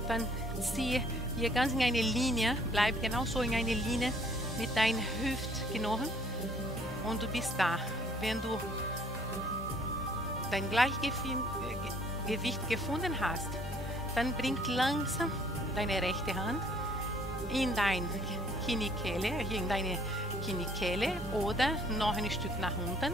dann ziehe hier ganz in eine Linie, bleib genauso in eine Linie mit deinen Hüftknochen und du bist da. Wenn du dein Gleichgewicht gefunden hast, dann bring langsam deine rechte Hand in dein Kniekehle, in deine Kniekehle oder noch ein Stück nach unten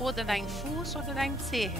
oder dein Fuß oder dein Zehe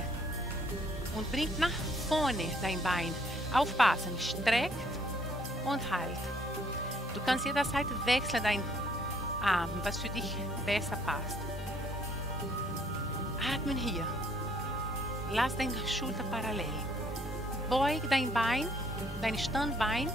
und bring nach vorne dein Bein. Aufpassen, streckt und halt. Du kannst jederzeit wechseln deinen Arm, was für dich besser passt. Atmen hier. Lass deine Schulter parallel. Beug dein Bein, dein Standbein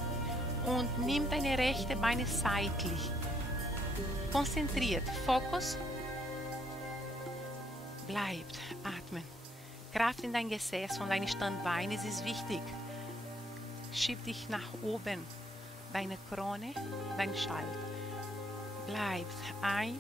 und nimm deine rechte Beine seitlich. Konzentriert. Fokus. Bleibt. Atmen. Kraft in dein Gesäß und deine Standbeine, es ist wichtig. Schieb dich nach oben. Deine Krone, dein Schall. Bleib ein,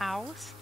aus.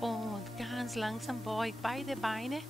Und ganz langsam beug beide Beine.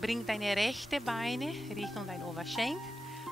Bring deine rechte Beine Richtung dein Oberschenk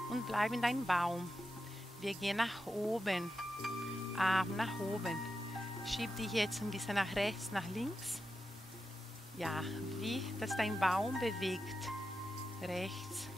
und bleib in deinem Baum. Wir gehen nach oben. Arm nach oben. Schieb dich jetzt ein bisschen nach rechts, nach links. Ja, wie dass dein Baum bewegt rechts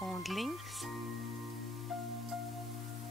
und links.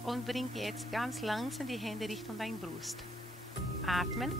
Und bring jetzt ganz langsam die Hände Richtung deine Brust. Atmen.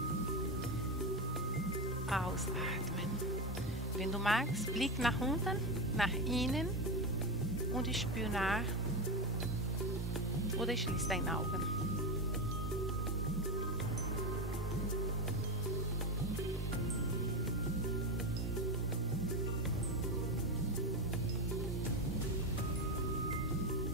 Ausatmen. Wenn du magst, blick nach unten, nach innen und ich spüre nach. Oder schließ deine Augen.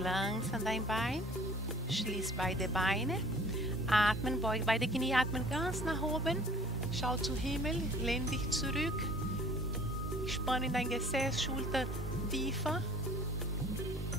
Langsam dein Bein. Schließ beide Beine. Atmen, beug beide Knie, atmen ganz nach oben. Schau zu Himmel, lehn dich zurück. Spanne dein Gesäß, Schulter tiefer.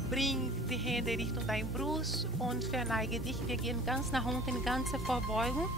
Bring die Hände Richtung dein Brust und verneige dich. Wir gehen ganz nach unten, ganze Vorbeugung.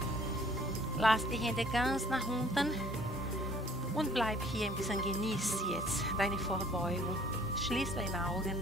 Lass die Hände ganz nach unten und bleib hier ein bisschen. Genieß jetzt deine Vorbeugung. Schließ deine Augen.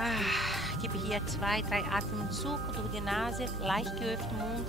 Ah, gebe hier zwei, drei Atemzug durch die Nase, leicht geöffnet Mund.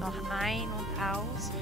Noch ein und aus.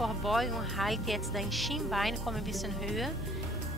Halbvorbeugung, halt jetzt dein Schienbein, komm ein bisschen höher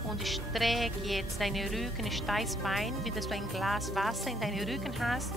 und streck jetzt deine Rücken, Steißbein, wie dass du ein Glas Wasser in deinen Rücken hast,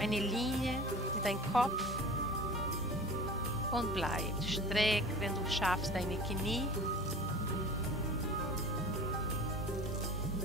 eine Linie mit deinem Kopf und bleib. Streck, wenn du schaffst, deine Knie.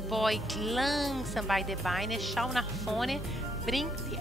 Beug langsam beide Beine, schau nach vorne, Bring die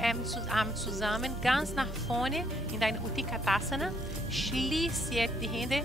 Arme zusammen, ganz nach vorne in deine Utikatasana. Schließ jetzt die Hände,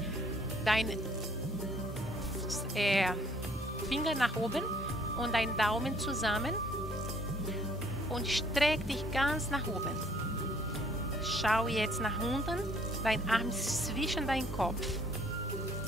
deine äh, Finger nach oben und deinen Daumen zusammen und streck dich ganz nach oben. Schau jetzt nach unten, dein Arm zwischen deinem Kopf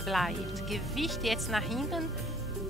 bleibt. Gewicht jetzt nach hinten.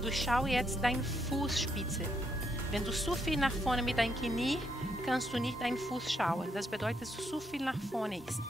Du schau jetzt deine Fußspitze. Wenn du zu viel nach vorne mit deinem Knie kannst du nicht deinen Fuß schauen. Das bedeutet, dass du zu viel nach vorne ist.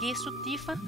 Gehst du tiefer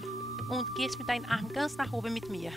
und gehst mit deinem Arm ganz nach oben mit mir.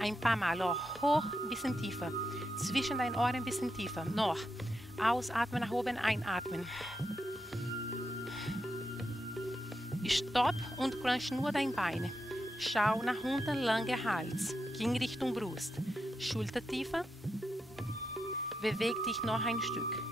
Ein paar Mal. Oh, hoch, ein bisschen tiefer. Zwischen deinen Ohren ein bisschen tiefer. Noch. Ausatmen nach oben, einatmen. Stopp und crunch nur dein Bein. Schau nach unten, langer Hals. Ging Richtung Brust. Schulter tiefer. Beweg dich noch ein Stück.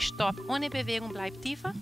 Stopp. Ohne Bewegung bleib tiefer.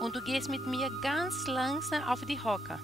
Und du gehst mit mir ganz langsam auf die Hocker.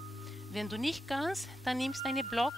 Wenn du nicht kannst, dann nimmst du deinen Block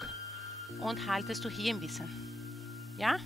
und haltest du hier ein bisschen. Ja?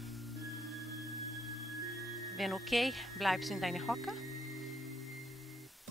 Wenn okay, bleibst du in deine Hocker.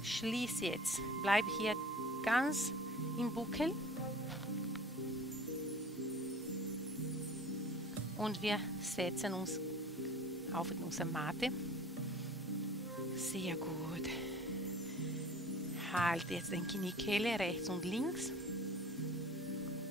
Schließ jetzt. Bleib hier ganz im Buckel. Und wir setzen uns auf unsere Matte. Sehr gut. Halt jetzt den Kniekehle rechts und links.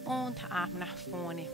Und Arm nach vorne.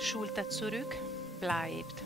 Schulter zurück. Bleibt.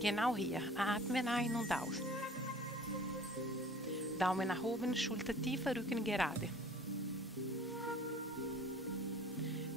Genau hier. Atmen ein und aus. Daumen nach oben, Schulter tiefer, Rücken gerade.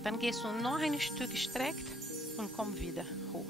Dann gehst du noch ein Stück gestreckt und komm wieder hoch.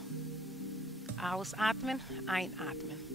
Ausatmen, einatmen.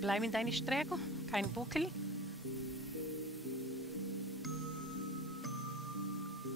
Bleib in deiner Streckung, kein Buckel.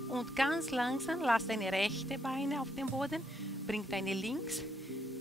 Und ganz langsam lass deine rechte Beine auf den Boden, bring deine links,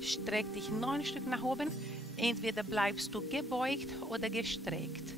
streck dich ein Stück nach oben. Entweder bleibst du gebeugt oder gestreckt.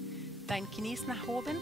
Dein Knie ist nach oben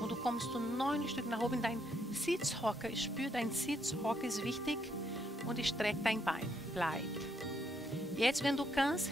und du kommst du ein Stück nach oben. Dein Sitzhocker, spür dein Sitzhocker ist wichtig und streck dein Bein. Bleibt. Jetzt, wenn du kannst,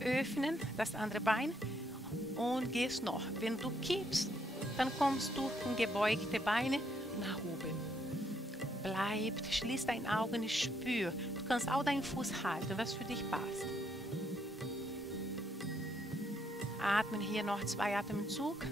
öffnen, das andere Bein und gehst noch. Wenn du kippst, dann kommst du in gebeugte Beine nach oben. Bleibt, schließ deine Augen, spür. Du kannst auch deinen Fuß halten, was für dich passt. Atmen hier noch zwei Atemzug.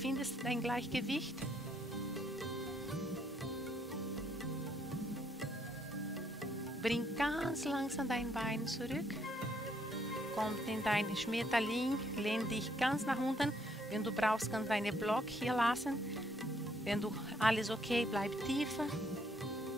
Findest dein Gleichgewicht. Bring ganz langsam dein Bein zurück kommt in deinen Schmetterling, lehn dich ganz nach unten. Wenn du brauchst, kannst du deinen Block hier lassen. Wenn du alles okay, bleib tiefer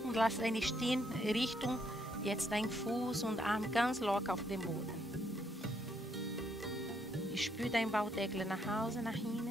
und lass deine Stirn Richtung jetzt dein Fuß und Arm ganz locker auf dem Boden. Ich spüre deinen Bauchdeckel nach Hause, nach innen.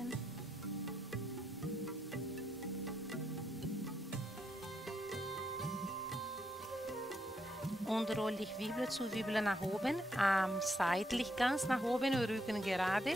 Und roll dich Wirbel zu Wirbel nach oben, Arm seitlich ganz nach oben, Rücken gerade.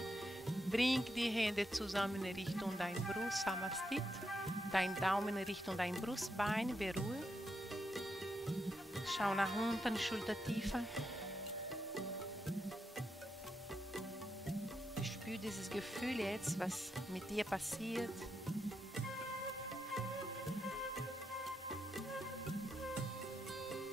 Bring die Hände zusammen Richtung dein Brust, Samastit. Dein Daumen Richtung dein Brustbein, beruhe. Schau nach unten, Schulter tiefer. Spür dieses Gefühl jetzt, was mit dir passiert.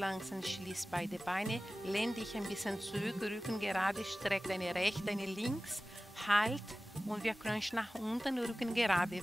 Langsam schließ beide Beine. Lehn dich ein bisschen zurück, Rücken gerade, streck deine rechte, deine links. Halt und wir crunch nach unten, Rücken gerade.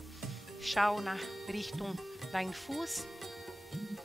Schau nach Richtung dein Fuß.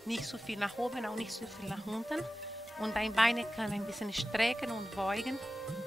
Nicht so viel nach oben, auch nicht so viel nach unten. Und dein Beine kann ein bisschen strecken und beugen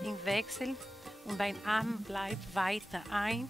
im Wechsel. Und dein Arm bleibt weiter ein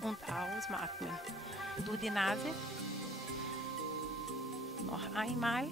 und ausatmen. Du die Nase. Noch einmal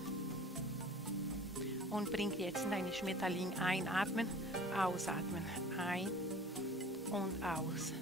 und bring jetzt in deine Schmetterling einatmen, ausatmen, ein und aus.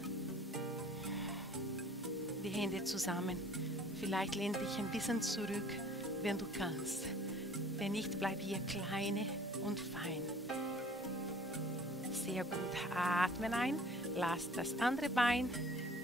Die Hände zusammen. Vielleicht lehn dich ein bisschen zurück, wenn du kannst. Wenn nicht, bleib hier kleine und fein. Sehr gut. Atmen ein. Lass das andere Bein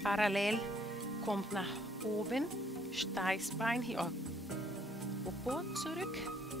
parallel. Kommt nach oben. Steißbein hier. Popo zurück.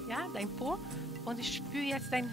Ja, dein Po und ich spüre jetzt dein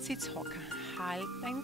Sitzhocker. Halt dein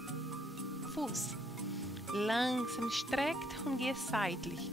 Fuß. Langsam streckt und geh seitlich.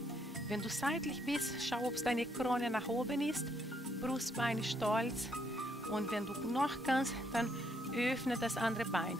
Wenn du seitlich bist, schau, ob deine Krone nach oben ist. Brustbein stolz. Und wenn du noch kannst, dann öffne das andere Bein.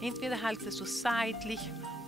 Entweder haltest du seitlich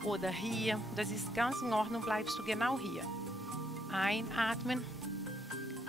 oder hier. Das ist ganz in Ordnung, bleibst du genau hier. Einatmen,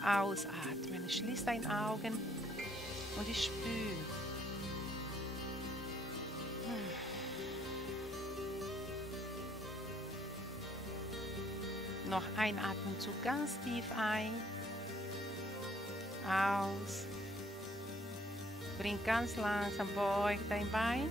ausatmen. Schließ deine Augen und ich spüre. Noch ein Atemzug ganz tief ein. Aus. Bring ganz langsam, beug dein Bein.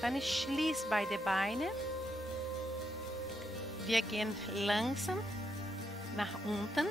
Dann schließ beide Beine. Wir gehen langsam nach unten.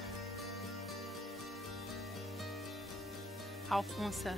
Auf unsere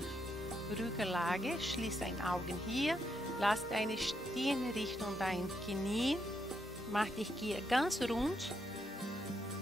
Rückenlage. Schließ deine Augen hier. Lass deine Stirn Richtung dein Knie. Mach dich hier ganz rund.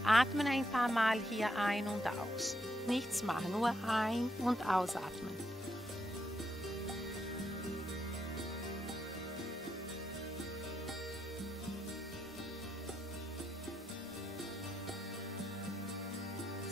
Atmen ein paar Mal hier ein und aus. Nichts machen, nur ein- und ausatmen.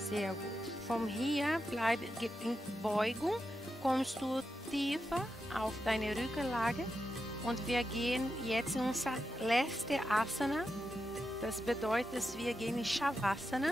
Sehr gut. Von hier bleib in Beugung, kommst du tiefer auf deine Rückenlage und wir gehen jetzt in unser letzte Asana. Das bedeutet, wir gehen in Shavasana,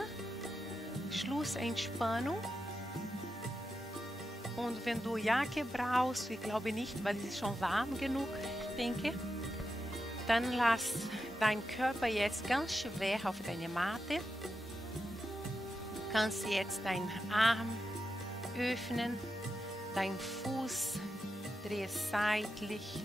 Schlussentspannung. Und wenn du Jacke brauchst, ich glaube nicht, weil es ist schon warm genug, ich denke, dann lass deinen Körper jetzt ganz schwer auf deine Matte kannst jetzt deinen Arm öffnen, deinen Fuß dreh seitlich.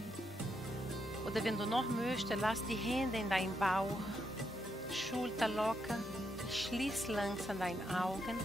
Oder wenn du noch möchtest, lass die Hände in deinen Bauch, Schulter locker, schließ langsam deine Augen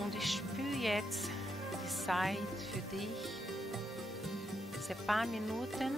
und ich spüre jetzt die Zeit für dich. Diese paar Minuten,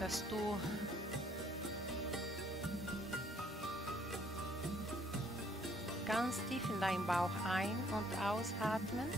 dass du ganz tief in deinen Bauch ein- und ausatmen.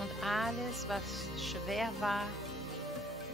Und alles, was schwer war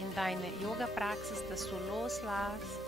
in deiner Yoga-Praxis, dass du loslässt,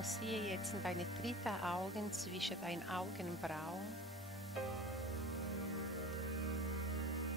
Fokussiere jetzt in deine dritte Augen zwischen deinen Augenbrauen.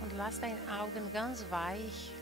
Und lass deine Augen ganz weich,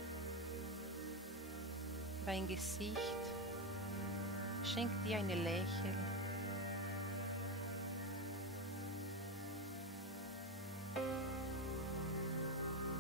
dein Gesicht. Schenk dir ein Lächeln.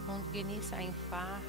Und genieße einfach,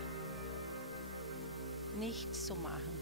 nichts zu machen.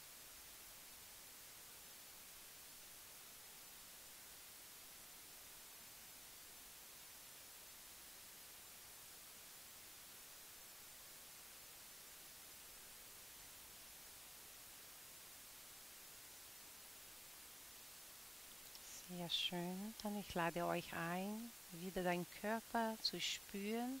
Sehr schön. Dann ich lade euch ein, wieder deinen Körper zu spüren.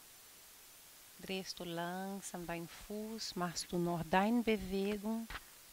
Drehst du langsam deinen Fuß, machst du noch deine Bewegung,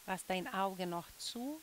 lass dein Auge noch zu.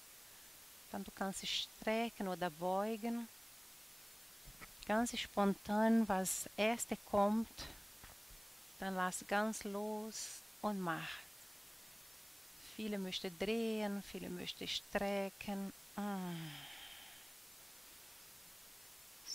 Dann du kannst strecken oder beugen. Ganz spontan, was erste kommt, dann lass ganz los und mach. Viele möchten drehen, viele möchten strecken. Mm.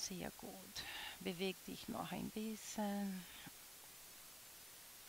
Sehr gut. Beweg dich noch ein bisschen.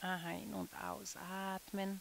Ein- und ausatmen.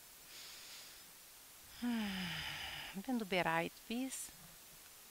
Wenn du bereit bist,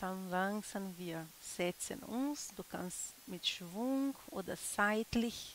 dann langsam wir setzen uns. Du kannst mit Schwung oder seitlich.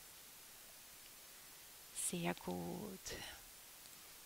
Sehr gut.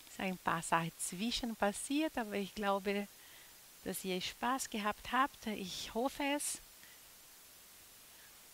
Es sind ein paar Sachen zwischen passiert, aber ich glaube, dass ihr Spaß gehabt habt. Ich hoffe es.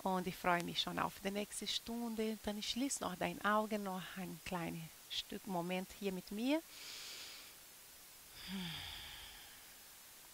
Und ich freue mich schon auf die nächste Stunde. Dann schließ noch dein Auge, noch ein kleines Stück Moment hier mit mir.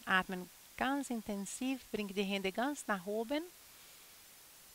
Atmen ganz intensiv, bring die Hände ganz nach oben.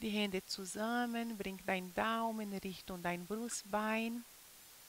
Die Hände zusammen, bring deinen Daumen Richtung dein Brustbein.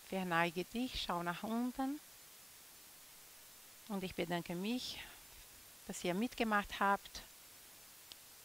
Verneige dich, schau nach unten. Und ich bedanke mich, dass ihr mitgemacht habt.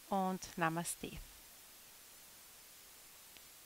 Und Namaste.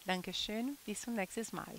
Dankeschön, bis zum nächsten Mal.